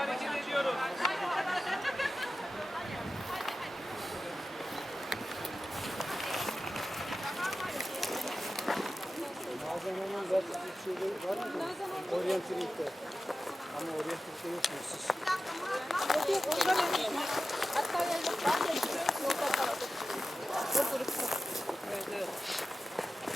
hareket ediyoruz. Malzemenin zaten şeyde var mı? Oryantilikte. Ama oryantilikte yok mu siz? Hatta yazıp ben de yolda kaldım. Çok grupta. Evet, evet.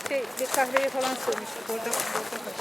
Şey, bir kahveye falan sığmıştık orada. orada.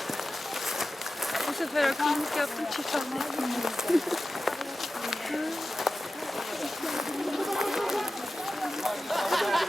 Bu sefer akşamlık yaptım, çift almak.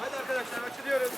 Hadi arkadaşlar açılıyoruz.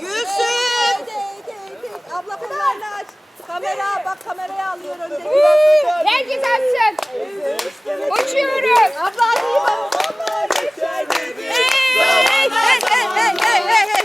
Gülsün! Abla kamerayı aç. Kamera bak kamerayı alıyor önce. Herkes açsın. Uçuyoruz. Abla hadi bak. Hey hey hey hey hey hey hey.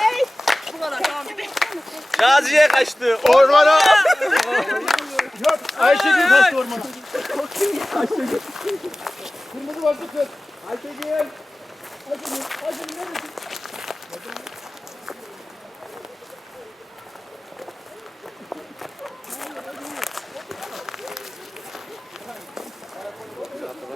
Hey. Bu kadar tamam bir de. Şaziye kaçtı. Ormana. Yok Ayşegül kaçtı ormana. Ayşegül. Kırmızı başlık kız. Ayşegül.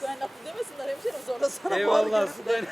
Kaynaklı demesinler hemşerim sonra sana. Eyvallah. Sudan.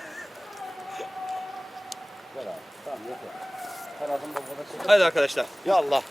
Hadi arkadaşlar. Ya Allah.